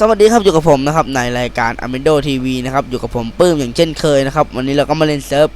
สวัสดีครับอยู่กับผมนะครับในรายการ a m e n d o TV นะครับอยู่กับผมปื้มอย่างเช่นเคยนะครับวันนี้เราก็มาเล่นเซิร์ฟ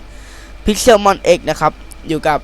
Pixelmon X นะครับอยู่กับ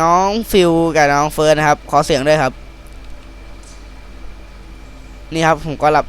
น้องฟิลกับน้องเฟิร์สนะครับขอเสียงด้วยครับ นี่ครับผมก็รับ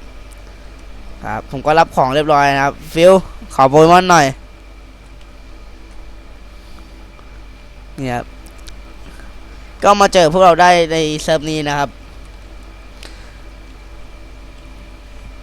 ครับผมก็รับของเรียบร้อยนะครับฟิลขอโปเกมอนหน่อยนี่ครับก็มาเจอพวกเราได้ในเซิร์ฟนี้นะครับ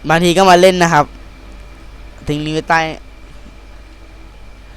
บางทีก็มาเล่นนะครับ ทิ้งลิงก์ไว้ใต้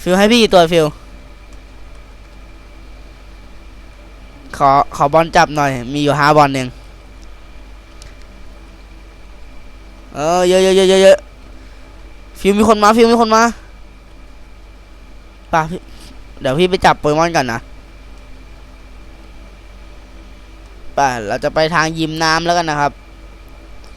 ฟิลให้พี่กี่ตัวฟิลขอขอบอลจับหน่อย มีอยู่ห้าบอลเองเออเยอะเยอะเยอะเยอะเฟิลมีคนมาฟิลมีคนมาป่ะพี่เดี๋ยวพี่ไปจับโปเกมอนก่อนนะป่ะเราจะไปทางยิมน้ำแล้วกันนะครับ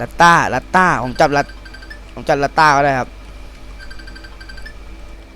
ลัตตาลัตตาผมจับลัตผมจับลัตตาก็ได้ครับ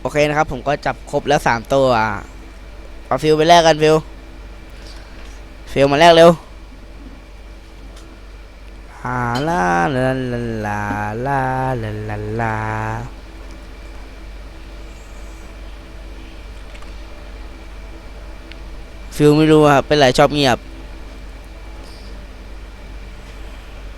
โอเคนะครับ ผมก็จับครบแล้วสามตัวเอาฟิลไปแลกกันฟิลฟิลมาแลกเร็วฮาลาลาลาลาลาลาลาลาฟิลไม่รู้อะเป็นไรชอบเงียบ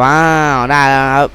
ว้าวได้แล้วครับ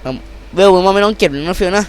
เอิ่มเวลมึงว่าไม่ต้องเก็บนะฟิลนะ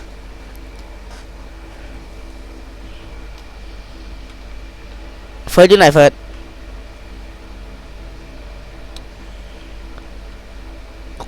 เฟิร์สอยู่ไหนเฟิร์ส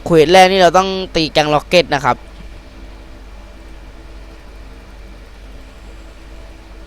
คุยแรกนี่เราต้องตีแกงล็อกเก็ตนะครับ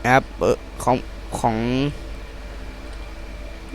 นะครับเออของของ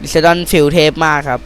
ดิเซดอนฟิลเทปมากครับ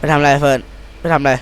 ไปทำอะไรเฟิร์นไปทำอะไร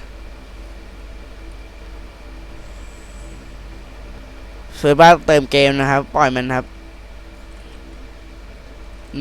เฟิร์นบ้าเติมเกมนะครับ ปล่อยมันครับ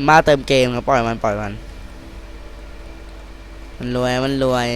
มาเติมเกมครับปล่อยมันปล่อยมัน มันรวยมันรวย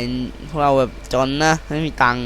พวกเราแบบจนนะไม่มีตังค์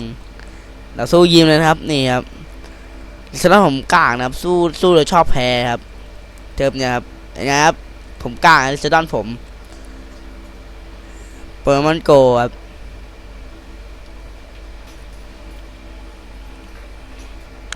เราสู้ยิมเลยนะครับ นี่ครับสำหรับผมกลางนะครับ สู้สู้เลยชอบแพ้ครับเทิมเนี่ยครับอย่างเงี้ครับผมกลางลิซดอนผม เปิดมันโกครับ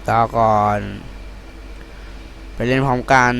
ต่อก่อน ไปเล่นพร้อมกัน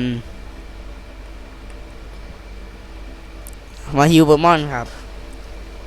มาฮิวโปเกมอนครับ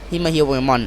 ที่มาฮิวโปเกมอน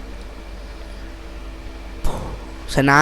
ชนะ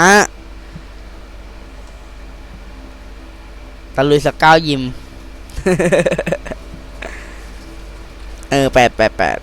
ตะลุยสกก้าวยิม เออแปดแปดแปด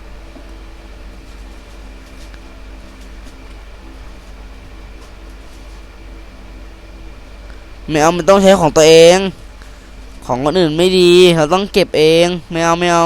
ไม่เอามันต้องใช้ของตัวเอง ของคนอื่นไม่ดีเราต้องเก็บเองไม่เอาไม่เอา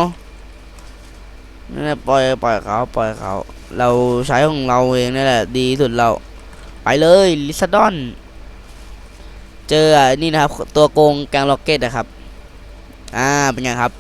นั่แหละปล่อยปล่อยเขาปล่อยเขาเราใช้ของเราเองนี่แหละ ดีสุดเรา ไปเลยลิซาดอน เจอนี่นะครับ ตัวโกงแกงล็อกเก็ตนะครับ อ่าเป็นไงครับ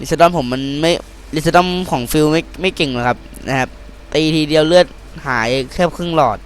ลิซาดอนผมมันไม่ลิซาดอนของฟิลไม่ไม่เก่งหรอกครับนะครับตีทีเดียวเลือดหายแค่ครึ่งหลอด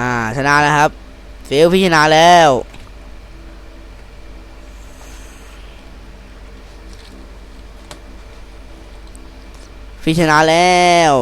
อ่าชนะแล้วครับฟิลพี่ชนะแล้วพี่ชนะแล้ว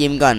ยิ้มก่อน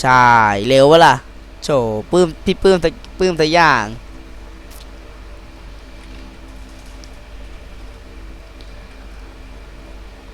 ใช่ เร็ววะล่ะ โฉปื้มพี่ปื้มตะปื้มตะย่าง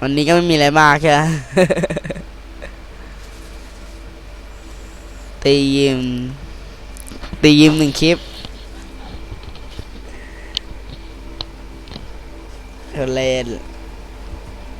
วันนี้ก็ไม่มีอะไรมากใช่ไหม ตียิม ตียิมหนึ่งคลิปเทเลน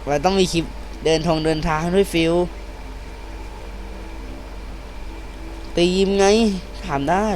เราต้องมีคลิปเดินทงเดินทางด้วยฟิลตียิมไงถามได้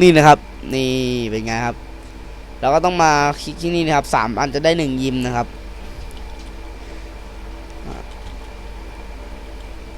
นี่นะครับ นี่เป็นไงครับ เราก็ต้องมาคลิกที่นี่นะครับสามอันจะได้หนึ่งยิมนะครับ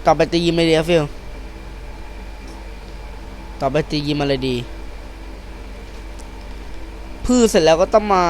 ต่อไปตียิมอะไรดีฟิลต่อไปตียิมอะไรดี พืชเสร็จแล้วก็ต้องมา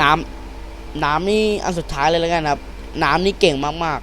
น้ำน้ำนี่อันสุดท้ายเลยแล้วกันครับ น้ำนี่เก่งมาก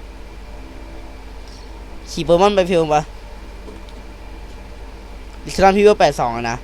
ๆ ขี่โปเกมอนไปฟิลปะดิสลอนพี่ว่าแปดสองนะ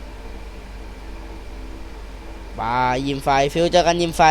บายิมไฟฟิลเจอกันยิมไฟ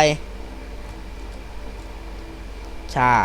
ใช่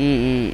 อืมอืม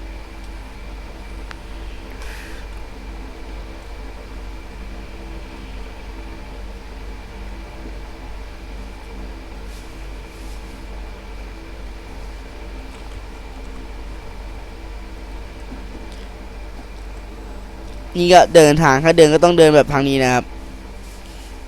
นี่ก็เดินทางถ้าเดินก็ต้องเดินแบบทางนี้นะครับ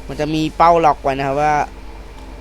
มันจะมีเป้าล็อกไว้นะครับว่า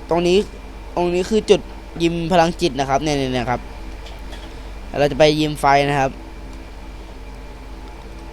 ตรงนี้ตรงนี้คือจุดยิมพลังจิตนะครับเนี่ยเนี่ยครับ เราจะไปยิมไฟนะครับ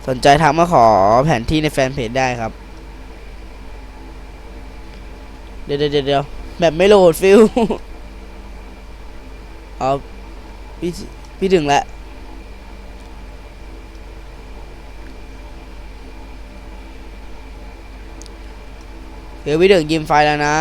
สนใจทักมาขอแผนที่ในแฟนเพจได้ครับ เดี๋ยวเดี๋ยวเดี๋ยวแบบไม่โหลดฟิลเอาพี่พี่ถึงแล้วเดี๋ยวพี่ถึงยิมไฟแล้วนะ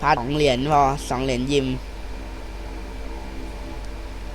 พาสองเหรียญพอสองเหรียญยิม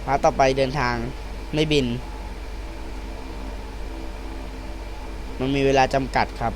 พาต่อไปเดินทางไม่บิน มันมีเวลาจำกัดครับ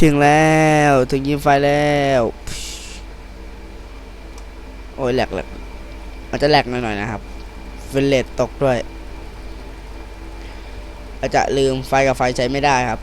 ถึงแล้วถึงยิมไฟแล้ว โอ้ยแหลกแหลกมันจะแหลกหน่อยๆนะครับเฟรนเลตตกด้วยอาจจะลืมไฟกับไฟใช้ไม่ได้ครับ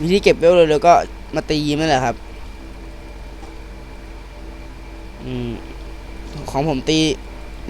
วิธีเก็บเวลเร็วๆก็มาตียิมนั่นแหละครับ อืม ของผมตี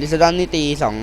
ลิซดอนนี่ตีสอง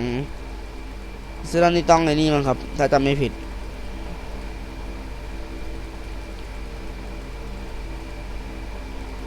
ลิซดอนนี่ต้องในนี่มั้งครับ ถ้าจำไม่ผิด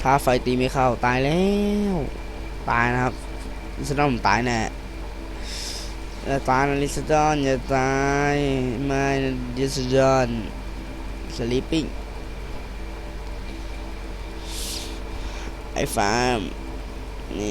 ถ้าไฟตีไม่เข้า ตายแล้ว ตายนะครับลิซดอนผมตายแน่อย่าตายนะลิซดอนอย่าตาย ไม่นะลิซดอน สลิปปิ้งไอ้ฟาร์มนี่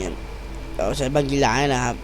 เราใช้บางกีฬานี่นะครับ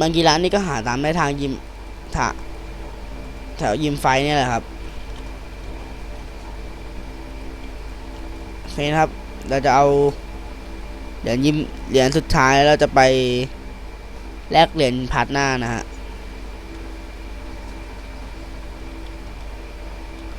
บางกีฬานี่ก็หาตามได้ทางยิมถาแถวยิมไฟเนี่ยแหละครับโอเคนะครับ เราจะเอาเหรียญยิมเหรียญสุดท้ายแล้วเราจะไปแลกเหรียญพาร์ทหน้านะฮะ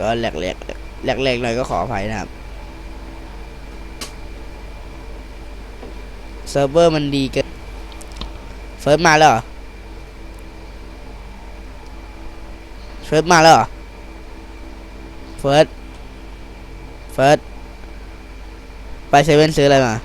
ก็แหลกแหลกแหลกแหลกหน่อยก็ขออภัยนะครับเซิร์ฟเวอร์มันดีเกินเฟิร์สมาแล้วเหรอเฟิร์สมาแล้วเหรอเฟิร์สเฟิร์สไปเซเว่นซื้ออะไรมา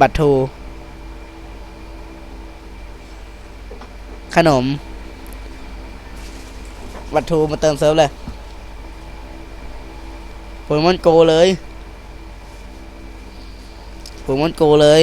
บัตรทูขนม วัตถุมาเติมเซิร์ฟเลยโปเกมอนโกเลยโปเกมอนโกเลย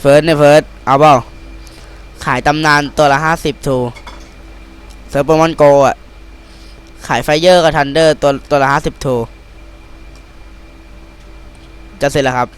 เฟิร์สเนี่ยเฟิร์สเอาเปล่าขายตำนานตัวละห้าสิบทูเซิร์ฟโปเกมอนโกอะ ขายไฟเยอร์กับทันเดอร์ตัวตัวละห้าสิบทูจะเสร็จแล้วครับ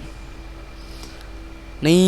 นี่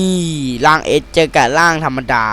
ร่างเอสเจอกับร่างธรรมดา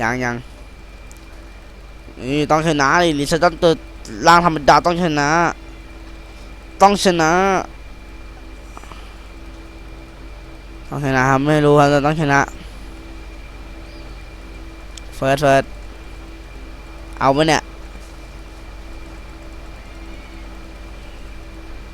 ยังยังนี่ต้องชนะเลยลิซตันตัวร่างธรรมดาต้องชนะ ต้องชนะ ต้องชนะครับไม่รู้ครับต้องชนะเฟิร์สเฟิร์สเอาไปเนี่ย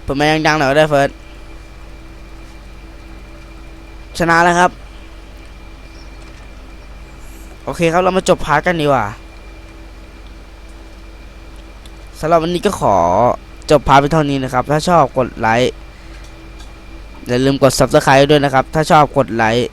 เปิดไมาดังๆหน่อยได้เฟิร์สชนะแล้วครับ โอเคครับเรามาจบพาร์ทกันดีกว่าสำหรับวันนี้ก็ขอจบพาร์ทไปเท่านี้นะครับ ถ้าชอบกดไลค์อย่าลืมกด subscribe ด้วยนะครับ ถ้าชอบกดไลค์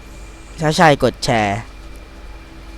ถ้าใช่กดแชร์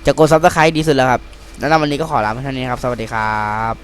จะกด subscribe ดีสุดแล้วครับ แล้ววันนี้ก็ขอลาไปเท่านี้ครับ สวัสดีครับ